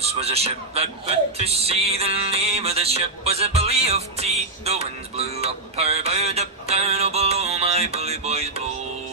once was a ship that put to sea. The name of the ship was a Billy of Tea. The winds blew up her bow, up down, oh below my bully boys blow.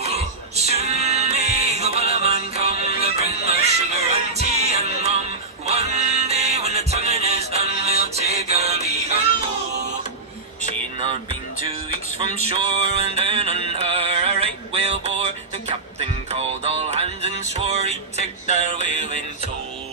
Soon may the Wellerman come to bring us sugar and tea and rum. One day when the tonguing is done, we'll take our leave and go. She'd not been two weeks from shore when down on her a right whale bore. The captain called all hands and swore he'd take that whale in tow.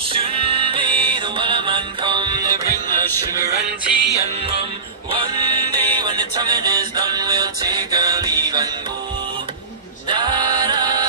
Soon may the Wellerman come to bring us sugar and tea and rum. One day when the tonguing is done, we'll take our leave and go. Da da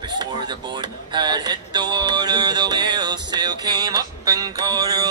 before the boat had hit the water, the whale sail came up and caught her.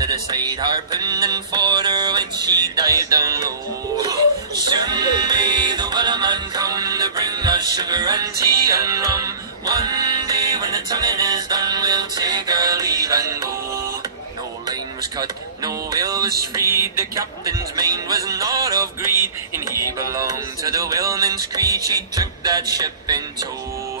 The side, harping and fought her when she dived down low. Soon may the Wellerman come to bring us sugar and tea and rum. One day when the tonguing is done, we'll take our leave and go. No line was cut, no whale was freed. The captain's mind was not of greed, and he belonged to the whaleman's creed. She took that ship in tow.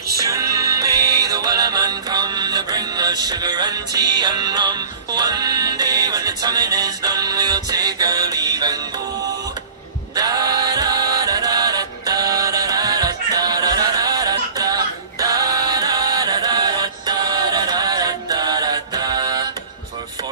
Soon may the Wellerman come to bring us sugar and tea and rum.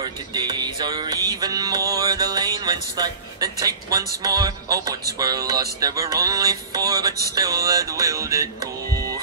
Forty days or even more, the lane went slack, then tight once more. Oh, All boats were lost, there were only four, but still that will did go.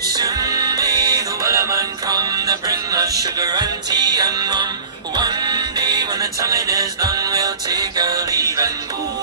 Soon may the Wellerman come to bring us sugar and tea and rum. One day when the tonguing is done, we'll take our leave and go.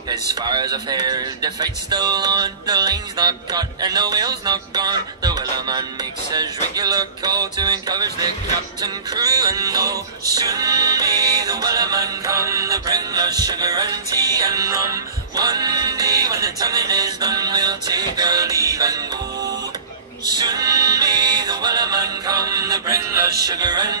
As far as affairs, the fight's still on. The lane's not cut and the whale's not gone. The Wellerman makes his regular call to encourage the captain, crew, and all. Soon may the Wellerman come to bring us sugar and tea and rum. One day when the tonguing is done, we'll take our leave and go. Soon may the Wellerman come to bring us sugar and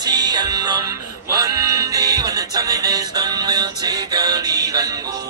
tea and rum. One day when the tonguing is done, we'll take our leave and go.